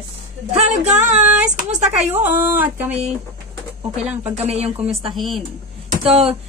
Yes. Hello guys! Kumusta kayo? At kami, okay lang pag kami yung kumustahin. So,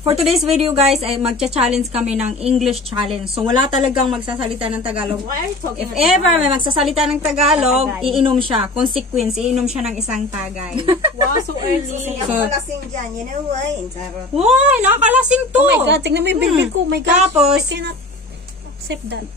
for today's video guys, ay magcha-challenge kami ng English challenge. So, wala talagang magsasalita ng Tagalog. Why If ever may magsasalita ng Tagalog, Tagay. iinom siya. Consequence, iinom siya ng isang tagay. Wow, so early. So, Lasing dyan, you know why? Wow, nakakalasing to! Oh my God, tingnan mo yung bilbil ko. Oh my God. Tapos, I cannot accept that.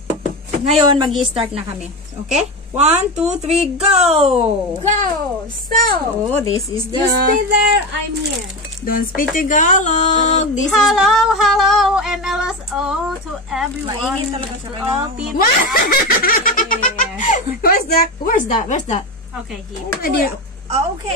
ngayon, mag start na kami. Okay? One, two, three, go! Go! So, Oh, this is the... you stay there, I'm here. Don't speak Tagalog. This is... Hello, hello, MLSO to everyone. Maingay talaga sa to all mo. people. Where's that? Where's that? Where's that? Okay, give. Already. Oh, okay.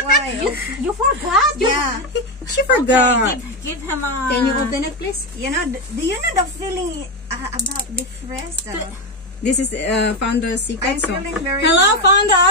why? You forgot? You, Yeah. She forgot. Give, give him a... Can you open it, please? You know, do you know the feeling uh, about the fresh? This is uh, Founder's secret. So. Hello, good. Founder.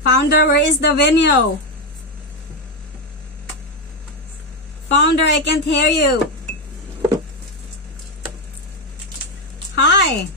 Founder, where is the venue? Founder, I can't hear you. Hi.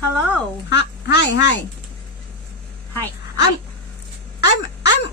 Hello. Hi. Hi. Hi. Hi. I'm, I'm, I'm.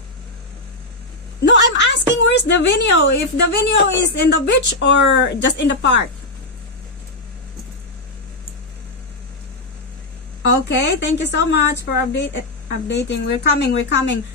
No, I'm asking where's the venue. If the venue is in the beach or just in the park. Okay, thank you so much for update uh, updating. We're coming. We're coming.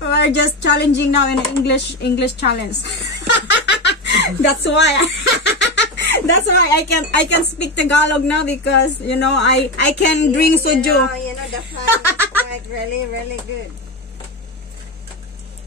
We're just challenging now in English English challenge. That's why. That's why I can I can speak Tagalog now because you know I I can drink You soju. know, you know, the is quite really, really good.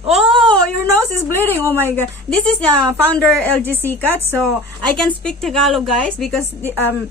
Oh, your nose is bleeding. Oh my god. This is uh, founder LGC cut. So I can speak Tagalog, guys, because the, um,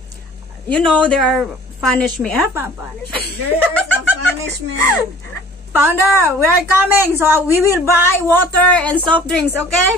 you know there are punishment. Ah, pa- punishment. There is a punishment. Founder, we are coming. So we will buy water and soft drinks. Okay?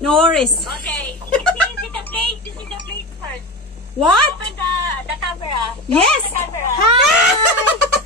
No worries. Okay. You see the plate. You see the plate first. What? Open the, the camera. Yes. The camera. Hi.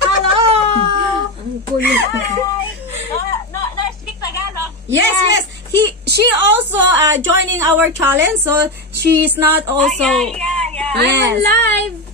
Hello. Hi. No, no, no, speak Tagalog. Yes, yes. He, she also uh, joining our challenge. So she's not also. yeah, yeah, yeah. Yes. live.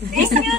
Thank you.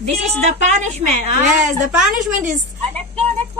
This is the punishment. Ah? Yes, the punishment is. Uh, let's go, let's.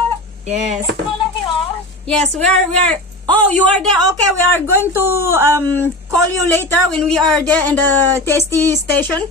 Yes. Let's follow. Yes, we are, we are. Oh, you are there. Okay, we are going to um call you later when we are there in the tasty station.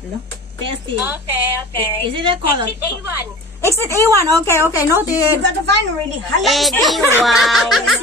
Hello? Tasty. Okay, okay. Is it a call? Exit A1. Exit A1. Okay, okay. Noted. You got to find really. Hello. A1.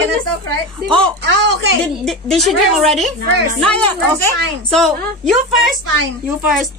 And gonna talk, right? Oh, Oh, okay. did, did, did she drink already? First. Not yet. Okay. fine. So you first. Fine. You first.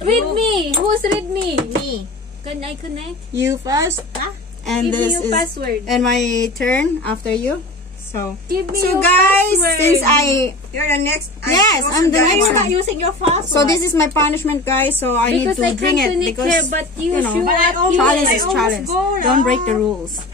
Read me. Who's read me? Me. Can I connect? You first. Huh? And Give me this your is password. and my turn after you. So Give me so your guys, password. since I You're the next. Yes, I'm the Why next you one. not using your password? So this is my punishment, guys. So I because need to I drink it because here, but you, you know, should but not almost- challenge I is challenge. Don't break the rules.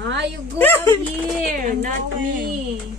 Ah, you go up here, not me.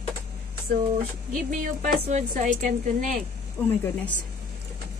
So give me your password so I can connect. Oh my goodness.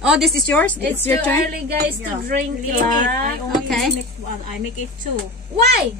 Oh, this is yours. It's, It's, your turn. early, guys, to drink. Limit. I only Okay. make one. I make it two. Why?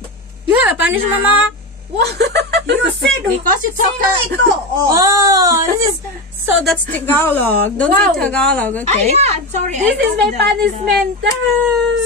You have a punishment, mama. What? You said Because you talk. Sino ito? Oh. Oh, this is so that's Tagalog. Don't Wow. say Tagalog, Ah, okay? yeah. I'm sorry. this I is my the- punishment.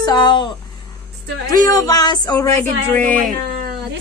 So three of us already So drink.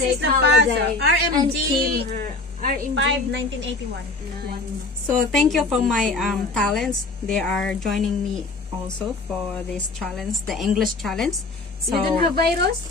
Wanna This take is the holiday pass, and RMG kill her. RMG. 5, 1981. So thank you for my um talents. They are joining me also for this challenge, the English challenge. So You don't have virus?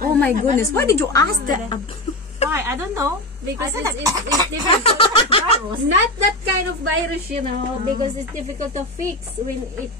oh my goodness, why did you ask that? Why? I don't know. Because I it's, it's, it's difficult. Virus. Not that kind of virus, you know, because it's difficult to fix when it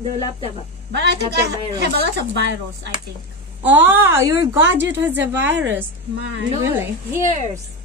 the laptop. But I think I I a virus. have a lot of virus, I think. Oh, your gadget has a virus. My. No, Really? here's.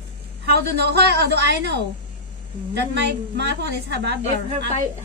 How do know? How do I know? That my my phone is have a If her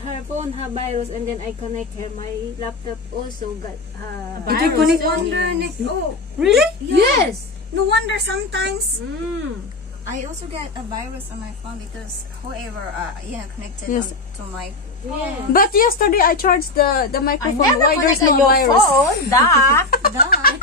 her phone have virus and then I connect her, my laptop also got uh, Did you Virus. connect? wonder, Nick. Oh, Really? Yes. no wonder sometimes Mm. I also get a virus on my phone because whoever uh, you know connected Yes. to my Yeah. But yesterday I charged the the I microphone. never Why there's no virus? phone. Duh.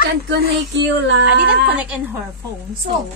I can't connect you lah. I didn't connect in her phone. So,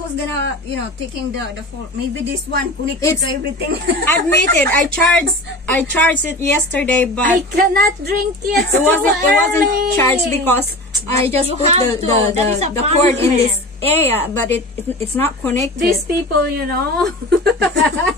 Who's gonna, you know, taking the the phone? Maybe this one connected It's- to everything. Admitted, I charged I charged it yesterday, but I cannot drink yet. it wasn't it wasn't charged because I just you put the to. the, the, a the cord in this area, but it, it it's not connected. These people, you know, uh,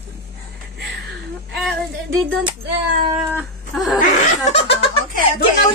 they don't. Uh,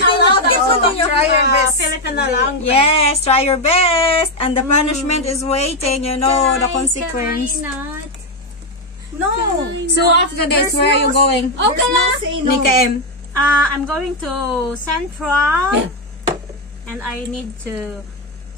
okay, okay. try your best. Filipino language. Yes, try your best, and the punishment is waiting. You know the can I- consequence. Can I not? No. So after this, where are you going? Okay na. Say no. Nika M. Uh, I'm going to Central, and I need to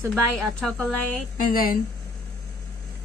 to buy a chocolate And then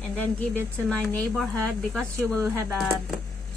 and then give it to my neighborhood because she will have a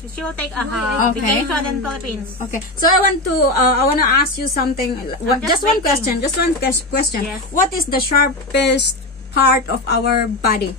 she, she will take a Okay. uh, vacation in Philippines. Okay, so I want to uh, I want to ask you something. What, just just one waiting. question. Just one question. Yes. What is the sharpest part of our body?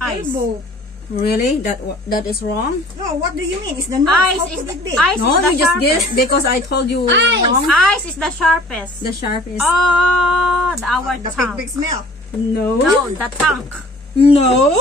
Eyes. Elbow. Really? That that is wrong? No, what do you mean? Is the nose? Eyes How is could the it be? eyes No, is the you just sharpest. guessed because I told you wrong. Eyes is the sharpest. The sharpest. Oh, the our The big, tongue. big smell. No. No, the tongue. No.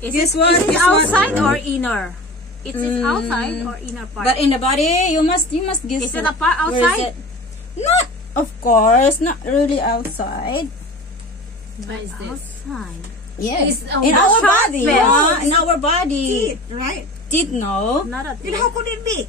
Is This it, one, is it this one. outside or inner? It is Mm. outside or inner part? But in the body, you must you must guess. Is it wh- a part where is outside? it? Not, of course, not really outside. What is this? outside. Yes, It's, in our body. sharpest. Yeah, in our body. Teeth, right? Teeth, no. Not a Then how could it be?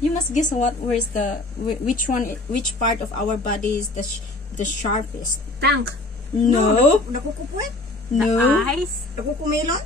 You must guess what where's the which one which part of our body is the sh- the sharpest. Tank. No, The kukupuwet? no, eyes. The kukumelon?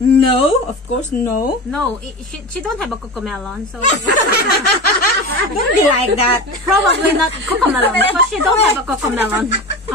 No. Of course, no. No, i she, she don't have a cocomelon, so Don't be like that. probably not cocomelon because she don't have a cocomelon.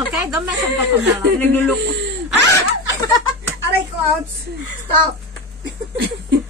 Okay, don't mention cocomelon. Naglulok. Aray ah! ko, ouch. Stop.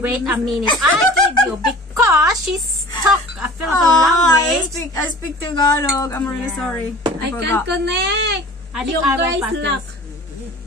Wait a minute, I give you because she's talk a Philippine I language. speak I speak Tagalog. I'm really Yeah. sorry. I forgot. can't connect. I think You I guys pass luck.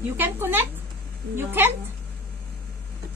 You can connect. You can't.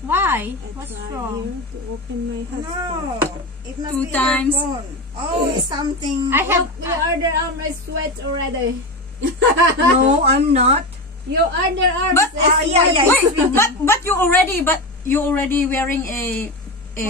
Why? What's wrong? To open my No. It must Two be times. your. Oh, it's something. I have. You order arm I sweat already. no, I'm not. You order arm. But I Ah, yeah, yeah. Wait, but but you already but you already wearing a a,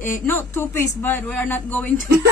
a no toothpaste, but we are not going to.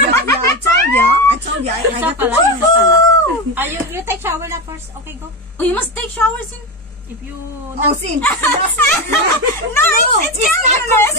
Yeah, yeah, I told ya. I told ya. I, I Isa got pala, to isa pala. Ah, you, you take shower na first. Okay, go. oh, you must take showers in. If you Oh, see. No, it's, it's Cantonese.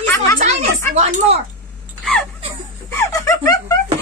He's not Chinese. One more.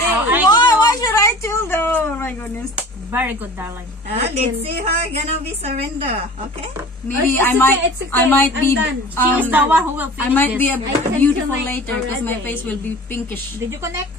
Oh, I Why? Why should I tell them? Oh my goodness. very good, darling. Uh, let's see her gonna be surrender. Okay? Maybe It's I might it's okay. I might be done. She is the um, one who will I might be a I can beautiful later because my face will be pinkish. Did you connect?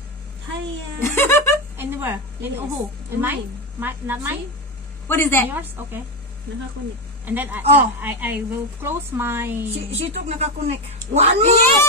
Hiya. Anywhere? In Yes. who? In mine? My, not mine? What is that? Yours? Okay. Nakakunik. And then I, Oh. I, I, I will close my... She, she took nakakunik. One more.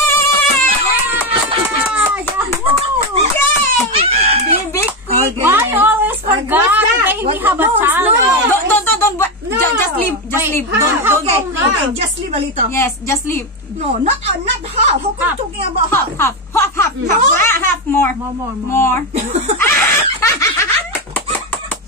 Big, big quick. Okay. Why always forgot? Okay, we have a no, challenge. Don't, don't, don't, don't. but ju- just leave. Just Wait, leave. how? Don't, don't. Okay, don't. okay, just leave a little. Yes, just leave. No, not uh, not half. How come Half. you talking about half? Half, half, half, half, half, half more. More, more, more. More.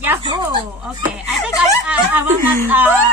Yahoo! Oh, okay, I think I, I, I will not, uh,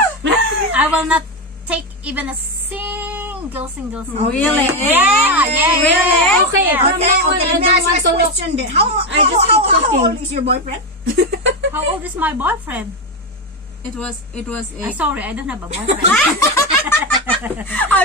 I will not take even a single, single, single. Oh, really? Yeah, yeah, Really? yeah. Okay, yeah. from Okay, now on, okay, let me ask you a question then. How, how, I just how, keep how, old is your boyfriend? How old is my boyfriend? It was, it was a. I'm sorry, I don't have a boyfriend. I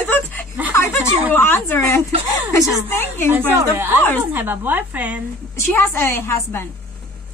thought, I thought you will answer it. I was just uh, thinking I'm sorry, of I don't have a boyfriend. She has a husband.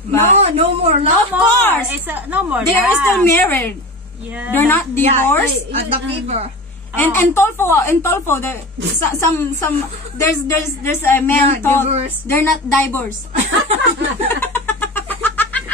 No, no more love. Of course. It's a, no more. They are love. still married. Yeah. They're not divorced. At the paper. And Oh. and Tolfo in Tolfo the so- some some there's there's there's a man Yeah, told divorced. they're not divorced.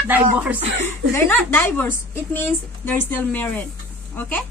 divorced. they're not divorced. It means they're still married. Okay?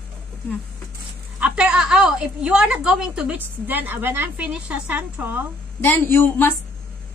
After, uh, oh, if you are not going to beach, then uh, when I'm finished at Central, Then you must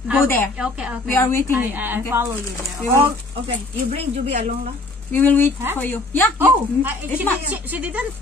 go I- there. Okay, okay. We are waiting I, I, I okay? follow you there. We Oh, will, okay. You bring Juby along lang. we will wait Huh? for you. Yeah. Oh, you- I- it she, must- she, she didn't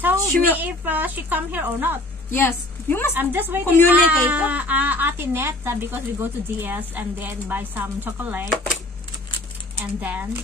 tell She me will- if uh, she come here or not. Yes. You must I'm just waiting Communicate. uh, uh, Ate Neta because we go to DS and then buy some chocolate. And then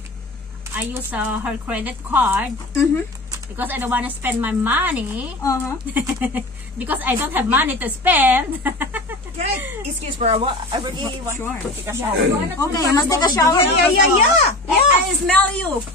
I use uh, her credit card Mhm. because I don't want to spend my money Uh-huh. because I don't have money to spend. Can I excuse for a while? I really want Sure. to take a shower. Okay, you must take a shower. Yeah, yeah, yeah, yeah. I, I smell you.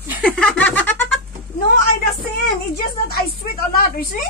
No, I understand. It's just that I sweat a lot, you see?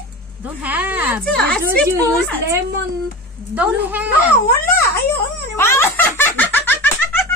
don't have. Yeah, I sweat you for use what? lemon? Don't No, have. wala. Ayaw. ano,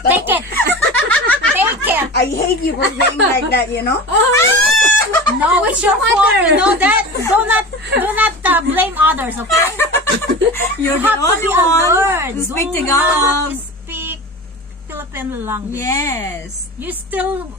Take it. Take it. I hate you for being like that, you know? No, it's your fault. You know that. Do not, do not uh, blame others. Okay. You're the only one who speak Tagalog. speak Philippine language. Yes. You still,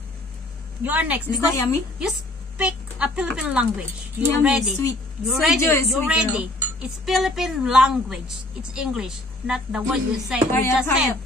you are next Is that yummy? you speak a Philippine language. You Yummy, ready? sweet. You So ready? good, You sweet ready? It's Philippine language. It's English, not the word you say. You just hurry said.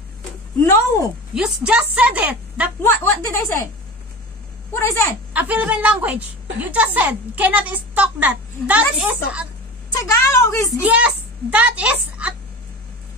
No. You just said it. The What? What did I say? What I said? a Philippine language. You just said cannot talk that. That Let's is a- is yes. That is a,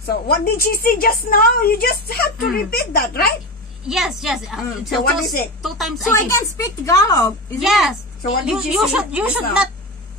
So, what did she say just now? You just have to repeat that, right? yes, yes. Mm, two- so what is it? Two times. So I did. can speak Tagalog. Is it? Yes. So what you, did you you say should you should now? not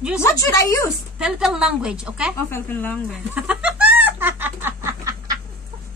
use What should I use? Philippine language, okay? Oh, Philippine language.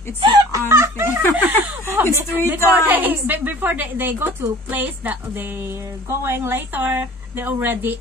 it's so unfair. it's three before times. They, before they, they go to place that they're going later, they already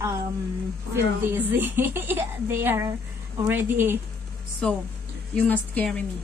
um feel dizzy. they are already So, you must carry me.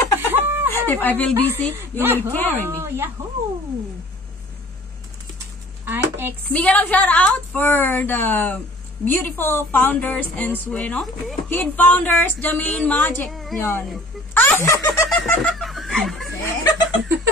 if I feel busy, you will carry me. Yahoo! I'm ex. Miguel, a shout out for the beautiful founders and Sueno. Hid founders, Jamin Magic. Yon.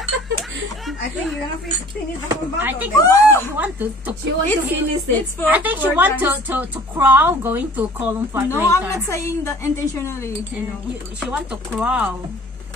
I think you're gonna fi- finish the whole bottle. I think you want, you want to, to You want to finish it? I think you want to, to, to crawl going to Kowloon Park No, later. I'm not saying that intentionally. You know. You, she want to crawl.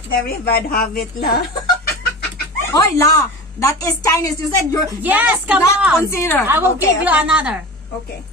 Very bad habit la. Oy, la! That is Chinese. You said you're Yes, that is come not on. considered. I will Okay, give you another. Okay.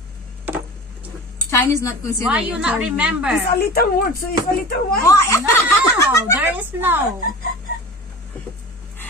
Chinese not considered. Why you not told me. remember? It's a little word, so it's a little one. No, there is no.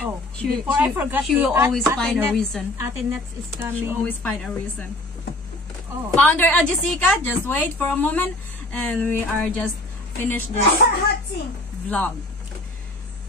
Oh, She- before she- I forgot, she will always Ate find a reason. Ate Nets is coming. She always find a reason. oh. Founder uh, Jessica, just wait for a moment, and we are just finished this vlog.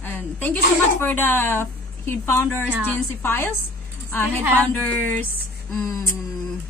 And thank you so much for the head founders, Yeah. GNC Files, uh, head founders, um,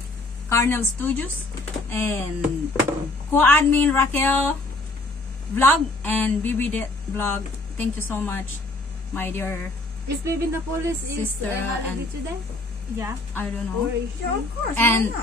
Carnel Studios, and co-admin Raquel vlog and BB vlog. Thank you so much, my dear. Is Baby Napolis is Sister uh, and- today? Yeah. I don't know. Yeah, of course. And-?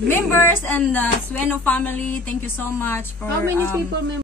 Members and the Sueno family, thank you so much for How many um, people members?